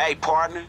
Hey, partner.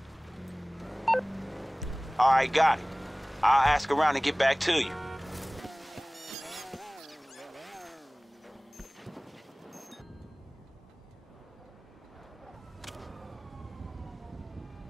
All right, got it. I'll ask around and get back to you.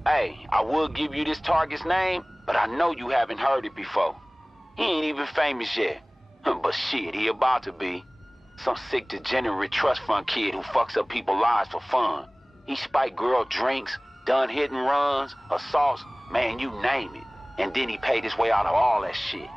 Hey, I will give you this target's name, but I know you haven't heard it before. He ain't even famous yet. But shit, he about to be. Some sick degenerate trust fund kid who fucks up people's lives for fun. He spiked girl drinks, done hit and runs, assaults, man, you name it. And then he paid his way out of all that shit.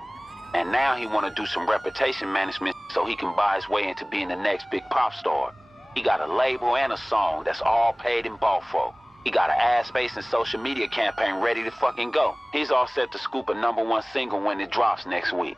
And now he wanna do some reputation management so he can buy his way into being the next big pop star. He got a label and a song that's all paid and bought for. He got an ad space and social media campaign ready to fucking go. He's all set to scoop a number one single when it drops next week.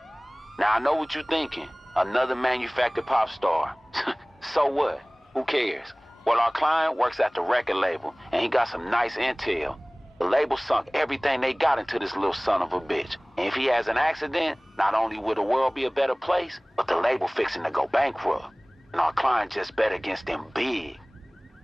Now I know what you're thinking. Another manufactured pop star. so what? Who cares? Well, our client works at the record label, and he got some nice intel. The label sunk everything they got into this little son of a bitch. And if he has an accident, not only will the world be a better place, but the label fixing to go bankrupt. And our client just bet against them big.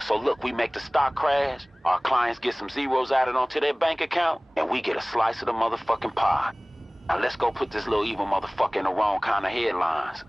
So look, we make the stock crash, our clients get some zeros added onto their bank account, and we get a slice of the motherfucking pie. Now let's go put this little evil motherfucker in the wrong kind of headlines.